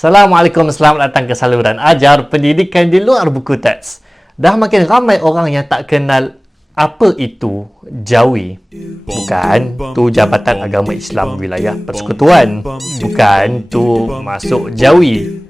Assalamualaikum, selamat datang ke saluran ajar pendidikan di luar buku teks. Dah makin ramai orang yang tak kenal apa itu Jawi. Bukan, tu Jabatan Agama Islam Wilayah Persekutuan. Bukan, tu masuk Jawi.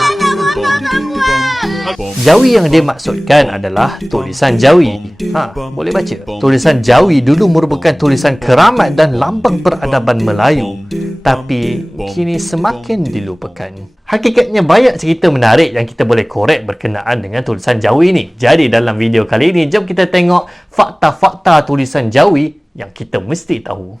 Jawi yang dimaksudkan adalah tulisan Jawi. Ha, boleh baca. Tulisan Jawi dulu merupakan tulisan keramat dan lambang peradaban Melayu. Tapi kini semakin dilupakan. Hakikatnya banyak cerita menarik yang kita boleh korek berkenaan dengan tulisan Jawi ni. Jadi dalam video kali ini, jom kita tengok fakta-fakta tulisan Jawi yang kita mesti tahu.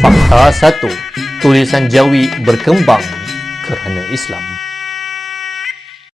Fakta 1. Tulisan Jawi berkembang kerana Islam.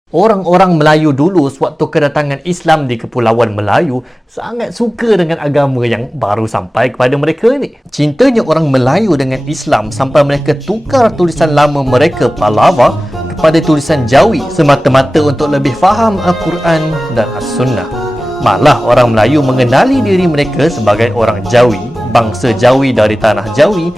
Orang-orang Melayu dulu sewaktu kedatangan Islam di Kepulauan Melayu sangat suka dengan agama yang baru sampai kepada mereka ni. Cintanya orang Melayu dengan Islam sampai mereka tukar tulisan lama mereka Palava kepada tulisan Jawi semata-mata untuk lebih faham Al-Quran dan As-Sunnah. Malah orang Melayu mengenali diri mereka sebagai orang Jawi, bangsa Jawi dari tanah Jawi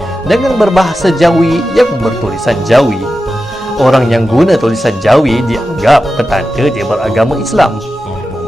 dengan berbahasa Jawi yang bertulisan Jawi orang yang guna tulisan Jawi dianggap petanda dia beragama Islam.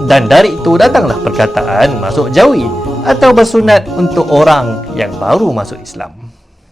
Dan dari itu datanglah perkataan masuk Jawi atau bersunat untuk orang yang baru masuk Islam.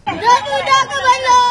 Dah sudah ke belum?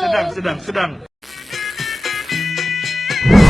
Sedang, sedang, sedang.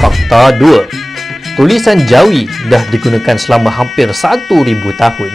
Fakta 2. Tulisan Jawi dah digunakan selama hampir 1000 tahun.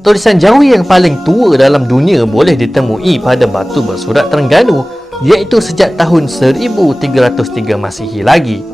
Tulisan Jawi yang paling tua dalam dunia boleh ditemui pada batu bersurat Terengganu iaitu sejak tahun 1303 Masihi lagi.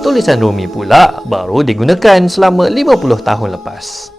Tulisan Rumi pula baru digunakan selama 50 tahun lepas.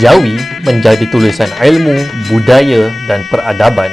Jawi menjadi tulisan ilmu, budaya dan peradaban.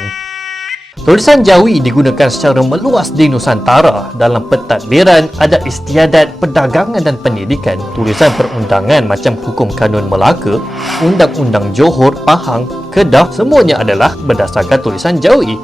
Tulisan Jawi digunakan secara meluas di Nusantara dalam pentadbiran, adat istiadat, perdagangan dan pendidikan. Tulisan perundangan macam Hukum Kanun Melaka, Undang-Undang Johor, Pahang, Kedah semuanya adalah berdasarkan tulisan Jawi.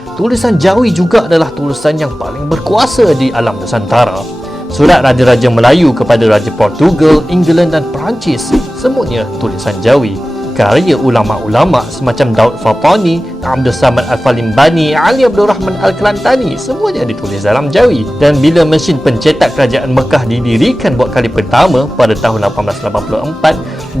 Tulisan Jawi juga adalah tulisan yang paling berkuasa di alam Nusantara. Surat Raja-Raja Melayu kepada Raja Portugal, England dan Perancis semuanya tulisan Jawi karya ulama-ulama semacam Daud Fatani, Abdul Samad Al-Falimbani, Ali Abdul Rahman Al-Kelantani semuanya ditulis dalam Jawi dan bila mesin pencetak kerajaan Mekah didirikan buat kali pertama pada tahun 1884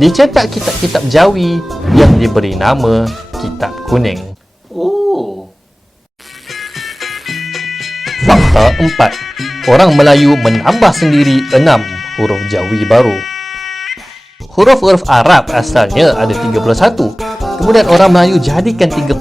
dicetak kitab-kitab Jawi yang diberi nama Kitab Kuning. Oh. Fakta 4. Orang Melayu menambah sendiri enam huruf Jawi baru. Huruf-huruf Arab asalnya ada 31. Kemudian orang Melayu jadikan 37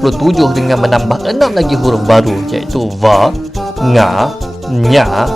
dengan menambah 6 lagi huruf baru iaitu Va, Nga, Nya,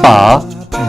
Pa,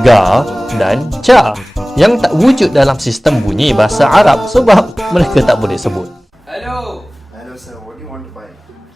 Ga dan Ca yang tak wujud dalam sistem bunyi bahasa Arab sebab mereka tak boleh sebut. Hello. Hello, sir. What do you want to buy?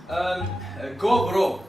Um, uh, go, bro.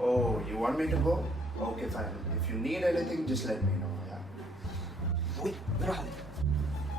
Oh, you want me to go? Okay, fine. If you need anything, just let me know. Yeah.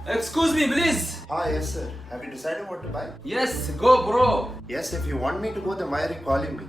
Excuse me, please. Ah, yes, sir. Have you decided what to buy? Yes, go, bro. Yes, if you want me to go, then why are you calling me?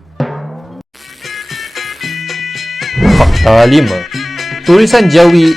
Fakta 5. Tulisan Jawi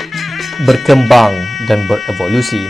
berkembang dan berevolusi.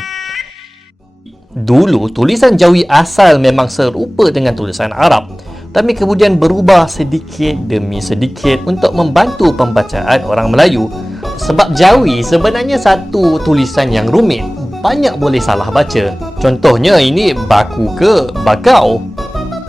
Dulu, tulisan Jawi asal memang serupa dengan tulisan Arab tapi kemudian berubah sedikit demi sedikit untuk membantu pembacaan orang Melayu. Sebab Jawi sebenarnya satu tulisan yang rumit, banyak boleh salah baca. Contohnya ini baku ke bakau,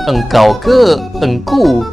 engkau ke engku,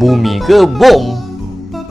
bumi ke bom.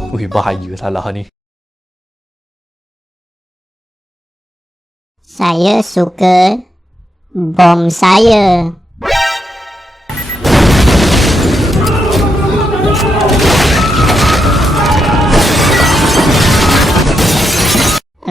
Ui, bahaya salah ni. Saya suka bom saya.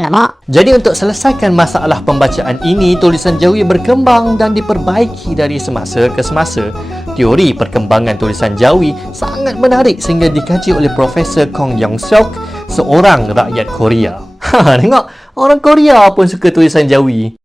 Alamak, Jadi untuk selesaikan masalah pembacaan ini, tulisan Jawi berkembang dan diperbaiki dari semasa ke semasa. Teori perkembangan tulisan Jawi sangat menarik sehingga dikaji oleh Profesor Kong Yong Seok, seorang rakyat Korea. Ha, tengok, orang Korea pun suka tulisan Jawi.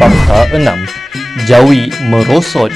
Fakta 6. Jawi merosot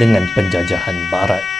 dengan penjajahan barat.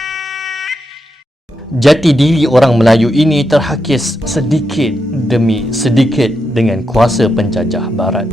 Jati diri orang Melayu ini terhakis sedikit demi sedikit dengan kuasa penjajah barat.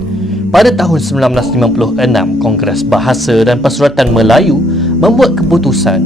Pada tahun 1956, Kongres Bahasa dan Persuratan Melayu membuat keputusan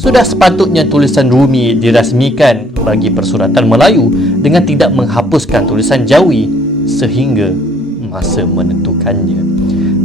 sudah sepatutnya tulisan Rumi dirasmikan bagi Persuratan Melayu dengan tidak menghapuskan tulisan Jawi sehingga masa menentukannya.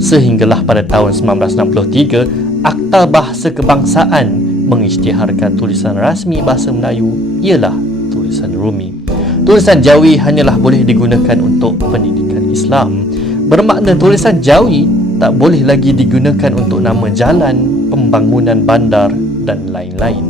Sehinggalah pada tahun 1963, Akta Bahasa Kebangsaan mengisytiharkan tulisan rasmi bahasa Melayu ialah tulisan Rumi. Tulisan Jawi hanyalah boleh digunakan untuk pendidikan Islam. Bermakna tulisan Jawi tak boleh lagi digunakan untuk nama jalan, pembangunan bandar dan lain-lain.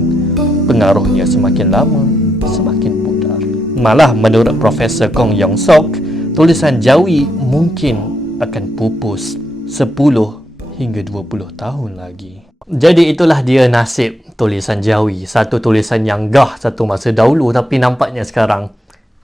Pengaruhnya semakin lama, semakin pudar. Malah menurut Profesor Kong Yong Sok, tulisan Jawi mungkin akan pupus 10 hingga 20 tahun lagi. Jadi itulah dia nasib tulisan Jawi. Satu tulisan yang gah satu masa dahulu tapi nampaknya sekarang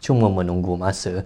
cuma menunggu masa.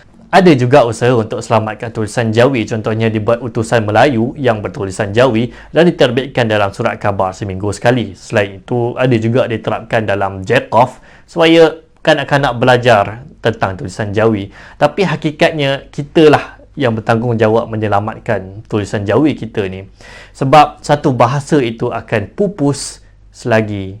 Ada juga usaha untuk selamatkan tulisan Jawi. Contohnya dibuat utusan Melayu yang bertulisan Jawi dan diterbitkan dalam surat khabar seminggu sekali. Selain itu, ada juga diterapkan dalam Jekof supaya kanak-kanak belajar tentang tulisan Jawi. Tapi hakikatnya, kitalah yang bertanggungjawab menyelamatkan tulisan Jawi kita ni. Sebab satu bahasa itu akan pupus selagi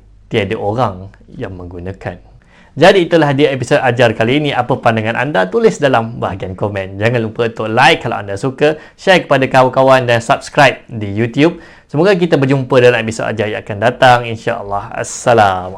tiada orang yang menggunakan. Jadi itulah dia episod ajar kali ini. Apa pandangan anda? Tulis dalam bahagian komen. Jangan lupa untuk like kalau anda suka, share kepada kawan-kawan dan subscribe di YouTube. Semoga kita berjumpa dalam episod ajar yang akan datang. InsyaAllah. Assalamualaikum.